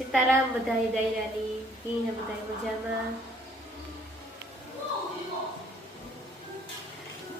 સીતારામ બધાય દાયરાની કિંગ હે બધાય મજામાં.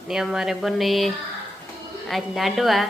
ને અમારે બંને આજ લાડવા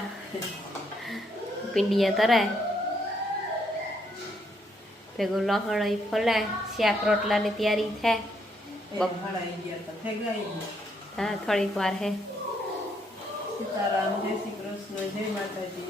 પીંડિયા તરાય ભેગું લહણ ફોલાય ફલાય શાક રોટલાની તૈયારી થાય. હા થોડીક વાર હે. સીતારામ જય શ્રી કૃષ્ણ જય માતાજી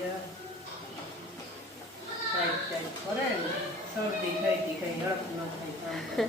કાંઈક કાંઈક કરે ને શરદી થઈ હતી કઈ હળપ ન થાય કામ કરે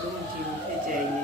દૂધ જેવું થઈ જાય ને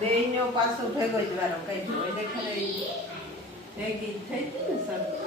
બેયનો પાછો ભેગો જ વારો, કઈ હોય દેખાડે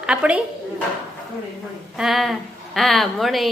આપણી? હા હા મળે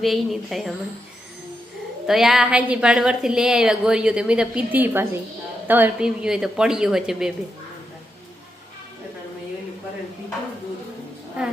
બે ની થાય હમણાં. તો આ હાંજી ભાણવરથી લઈ આવ્યા ગોળીઓ તો મેં તો પીધી પાછી. તમારે પીવી હોય તો પડ્યું હોય છે બે બે. હા.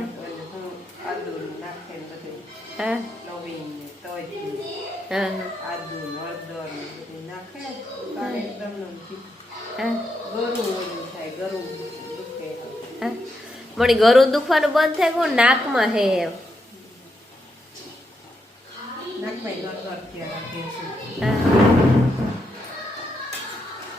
મળી ગરું દુખવાનું બંધ થાય ગયું નાકમાં હે એમ.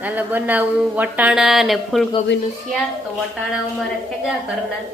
ચાલો બનાવું વટાણા અને ફૂલગોબીનું શિયાળ. તો વટાણા અમારે ભેગા કરના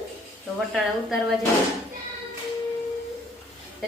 તો વટાણા ઉતારવા જાય.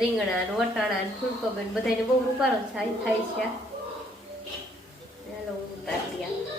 રીંગણા ને વટાણા ને ફૂલગોબી ને બધાને બહુ રૂપારો થાય થાય છે. ચાલો ઉતારી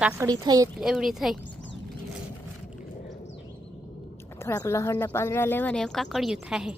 કાકડી થઈ એવડી થઈ. થોડાક લહણના પાંદડા લેવાને એમ કાકડિયું થાય.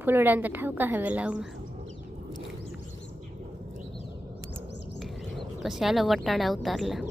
ફૂલડાને તો ઠાવકા હવે લાવમાં પછી હાલો વટાણા ઉતારલા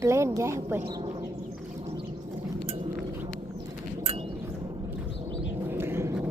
પ્લેન જાય પછી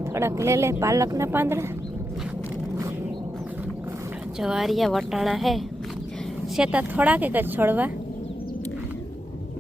થોડાક લે લે પાલકના પાંદડા. જવારિયા વટાણા હે. શેતા થોડાક એક જ છોડવા.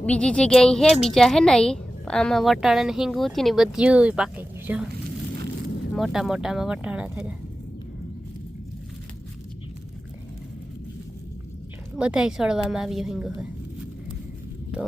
બીજી જગ્યાએ હે, બીજા હે ને ઈ આમાં વટાણા ને હિંગ હતી ને બધું પાકી ગયું, જો. મોટા મોટામાં વટાણા થયા. બધાય સળવામાં આવ્યું હિંગ હવે. તો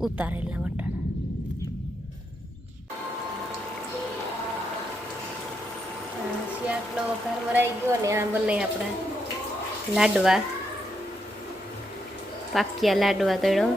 ઉતારેલા વટાણા. આ શિયાળનો વઘાર મરાઈ ગયો ને, આ બને આપણા. લાડવા. પાક્યા લાડવા તળો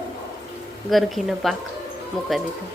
ગરખીનો પાક મૂકી દીધો.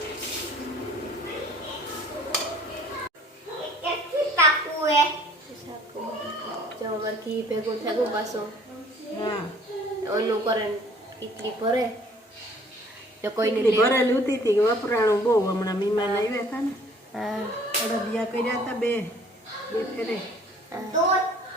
ઘી ભેગું થયું પાછું. હા. ઓલું કરે કેટલી ભરે. જો કોઈને ભરેલી હતી હતી કે વપરાણું બહુ. હમણાં મહેમાન આવ્યા હતા ને. હા. અડદિયા કર્યા હતા બે. બે ફેરે.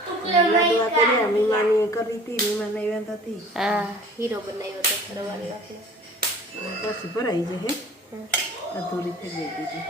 લાડવા કર્યા મીમાની કરી હતી મહેમાન આવ્યા હતી હા. હીરો બનાવ્યો તો રવાની વાટલો. પછી ભરાઈ જાય અધૂરી થઈ ગઈ હતી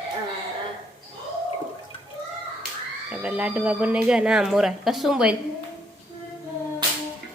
આપણે લાડવા બને ગયા ના મોરા. કશું ભાઈ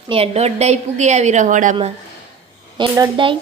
ને દોઢાઈ પૂગી આવી રહોડામાં એ દોડાઈ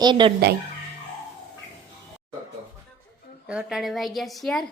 એ દોડાઈ અટાણે વાગ્યા શિયાર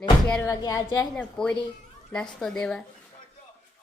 ને શિયાર વાગે આ જાય ને પોરી. નાસ્તો દેવા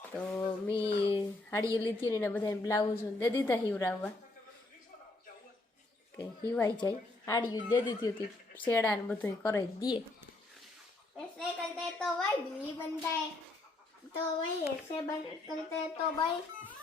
તો મી હાડી લીધી ને એના બધા બ્લાઉઝ દે દીધા હિવરાવવા કે હિવાઈ જાય હાડીયું દે દીધી હતી શેડા ને બધું કરે દઈએ ऐसे करते हैं तो भाई बिल्ली बनता है तो भाई ऐसे बन करते हैं तो भाई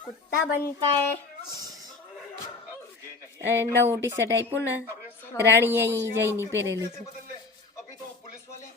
कुत्ता बनता है અને નવું ટી શર્ટ આપ્યું ને રાણીએ અહીં જઈને પહેરેલું હતું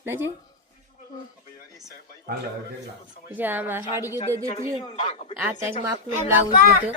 નજે જો આમાં સાડીઓ દે દીધી આ કંઈક માપનું બ્લાઉઝ દીધું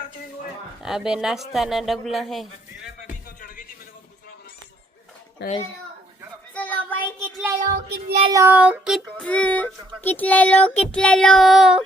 આ બે નાસ્તાના ડબલા હે ચલો ભાઈ કેટલા લો કેટલા લો કેટલા લો કેટલા લો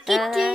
કેટલા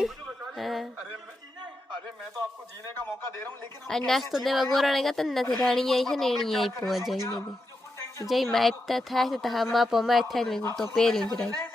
નાસ્તો દેવા ગોરાણે ગતા નથી રાણી આવી છે ને એણી આપ્યો જઈને જઈ માપતા થાય છે તો હા માપો માય થાય તો પહેરી જ રાખ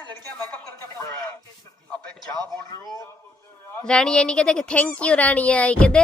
રાણીયા ની કહેતા કે થેન્ક યુ રાણીયા એ કહેતે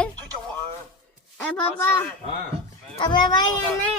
એ બાપા હવે ભાઈ એને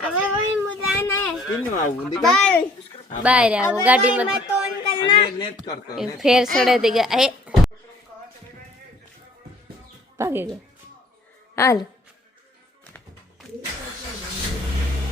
હવે ભાઈ મુદાને કિન્નું આવું બાય બાય આવું ગાડી માં ફોન કરના નેટ કરતો ફેર સડે દે એ ભાગી ગયો હાલ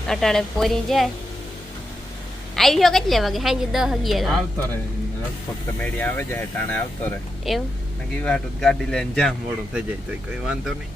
અટાણે પોરી જાય આવ્યો કેટલે વાગે સાંજે દસ અગિયાર આવતો રહે ફક્ત મેડી આવે જાય ટાણે આવતો રહે. એવું? નકી વાટ ગાડી લઈને જા મોડું થઈ જાય. તો કોઈ વાંધો નહીં.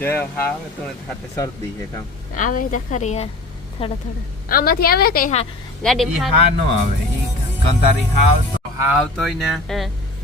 જે હા આવે તો ખાતે શરદી છે કામ. આવે તો ખરી હા. થોડો થોડો. આમાંથી આવે કઈ હા? ગાડી હા? નો આવે. ઈ કંતારી હા આવતો હા આવતો ને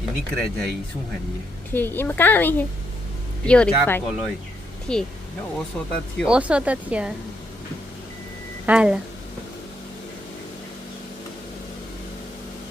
ઈ નીકળે જાય શું હરીએ? ઠીક. એમાં કામ હે છે? પ્યોરિફાઈ ચારકોલ ઠીક. ઓછો તો થયો. ઓછો તો થયો. હાલ.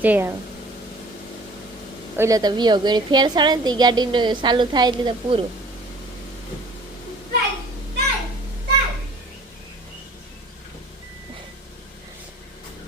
જઈ આવો તો વિયો ગયો. ફેર તો ઈ ગાડી ચાલુ થાય એટલે તો પૂરું.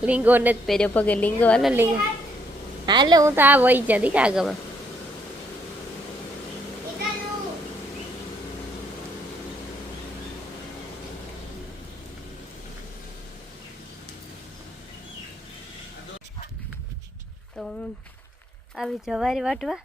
લિંગો જ પહેર્યો. પગે લિંગો હાલો લિંગો. હાલો, હું તો આ વહી જતી કાગમાં તો હું આવી જવારી વાટવા.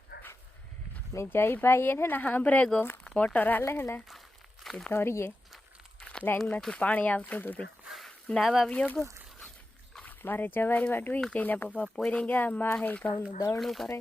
ને જયભાઈ એને ને સાંભળે ગો, મોટર હાલે ને, એ ધરીએ. લાઈનમાંથી પાણી આવતું હતું તે. નાવા આવ્યો ગો. મારે જવારી વાટવી જઈને પપ્પા પોરી ગયા, મા હે ઘઉંનું દળનું કરે.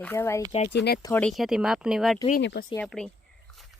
ને જવારી ચાચીને થોડી ખેતી માપની વાટવી ને પછી આપણી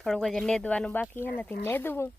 થોડુંક જે નેદવાનું બાકી છે નથી નેદવું.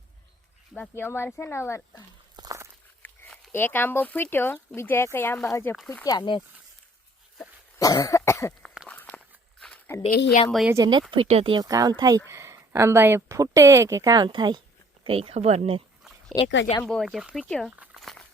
બાકી અમારે છે ને અવાર એક આંબો ફૂટ્યો, બીજા એક આંબા હજે ફૂટ્યા ને. દેહી આંબો હજે નથી ફૂટ્યો, તે કામ થાય. આંબા એ ફૂટે કે કામ થાય, કંઈ ખબર નહીં. એક જ આંબો હજે ફૂટ્યો.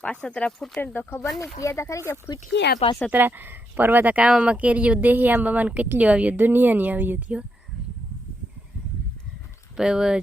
પાસતરા ફૂટે ને તો ખબર નહીં કીયા તા ખરી કે ફૂટી આ પાસતરા પરવાતા કામમાં કેર્યું દેહી આંબામાં કેટલું આવ્યું દુનિયાની આવ્યું થયો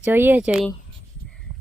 જોઈએ જોઈએ.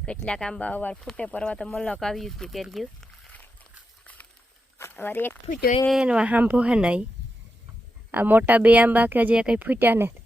કેટલાક આંબા અવાર ફૂટે પરવા તો મલક આવ્યું હતું કેર્યું અમારે એક ફૂટ્યો એનો આંબો હે નહીં આ મોટા બે આંબા કે જે કંઈ ફૂટ્યા નથી.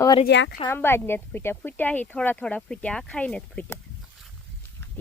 અમારે જે આખા આંબા જ નથી ફૂટ્યા. ફૂટ્યા હી, થોડા થોડા ફૂટ્યા આખાય નથી ફૂટ્યા.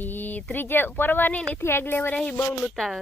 એ ત્રીજે પરવાની નથી આગલે વરે બહુ નૂતા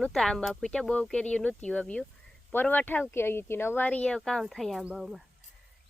નૂતા આંબા ફૂટ્યા. બહુ કેરીયું નૂત્યું આવ્યું પરવા ઠાવ કે આવ્યું હતું અવારી એ કામ થાય આંબાઓમાં.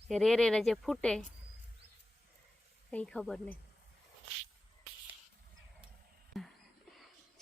કે રે રે ને જે ફૂટે, કંઈ ખબર નહીં.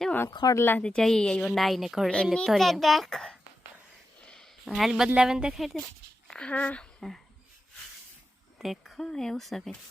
કેમ ખોડલાથી જઈ આવ્યો નાઈને ખોડ એટલે ધરી હાલ બદલાવે ને દેખાય છે? હા. દેખો એવું છે ભાઈ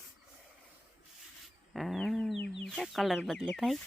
હા કલર બદલે ભાઈ.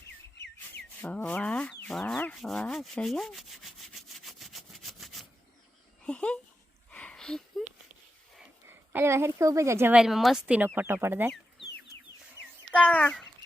વાહ વાહ વાહ જોયો અરે બહાર ખૂબ જ જવારીમાં મસ્તીનો ફોટો પડદાય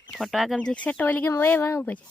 ફોટો આગળ જીક છે ટોલી કેમ હોય વાહ પછી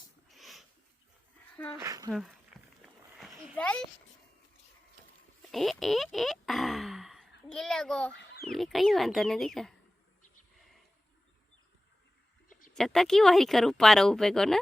હા એ એ એ, આ. ગિલેગો એ કઈ વાંધો નથી કા. જતા કી વાહી કરું પારો ઉભે ગો ને?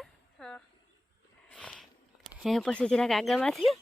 હે, પછી જરાક આગળમાંથી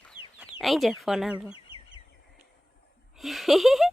અહીં જાય ફોન આવો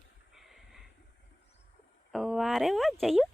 વારે વાત જયું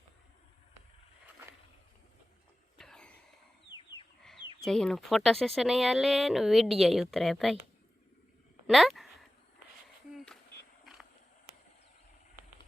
જયુંનું ફોટો સેશન અહીં આલે ને વિડીયો ઉતરે ભાઈ ના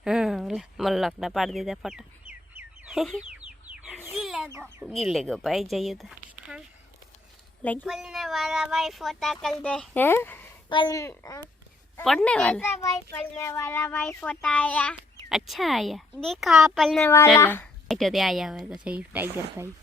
હા લે મલ્લકના પાડી દીધા ફોટા गिले गो ગીલે ગો ભાઈ જઈએ તો हाँ લાગી पलने वाला भाई फोटा कर दे હે पल पढ़ने वाला कैसा भाई पलने वाला भाई फोटा आया अच्छा आया दिखा पलने वाला चलो तो ते आया हुआ तो सही टाइगर भाई ચાલ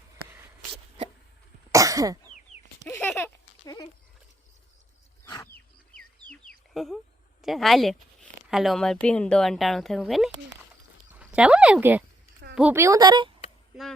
हाले हालो अमर पिन दो अंटाणो थे गे ने जाबो ने के भू पियो तारे ना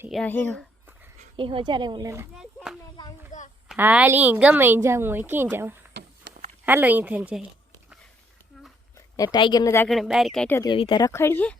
ठीक है ही हो ही हो जा रे उले ना हाली गमे जाऊ के जाऊ हालो ई थे जाए ये टाइगर ने जाकर बाहर काटो देवी त रखड़ी है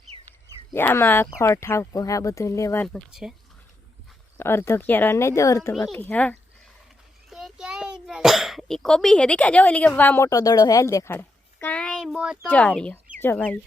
या मा खोर ठाकू है बतु लेवानो छे અડધો ક્યારે નહીં દો અડધો બાકી હા इधर ઈ કોબી હે દીકા જો એલી કે વા મોટો દડો હે હાલ દેખાડે कहाँ है वो तो જો આર્ય જો વારી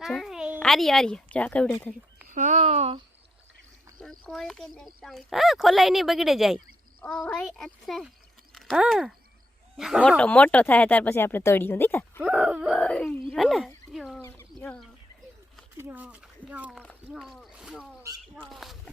कहाँ है આર્ય આર્ય જો આ કવડે થાય हाँ मैं खोल के देखता हूँ હા ખોલાય નહીં બગડે જાય ओ भाई अच्छा है હા મોટો મોટો થાય ત્યાર પછી આપણે તળ્યું દીકા ओ भाई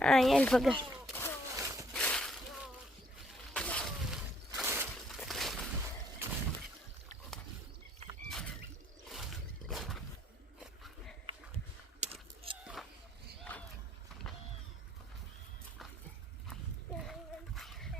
Ah, ele devagar.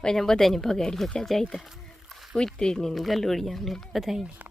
પછી બધાને ભગાડીએ ત્યાં જાય તા કુતરીની ગલુડિયાને બધાને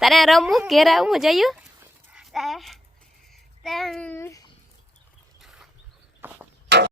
તારે આ રમવું ઘેર આવવું જયું Then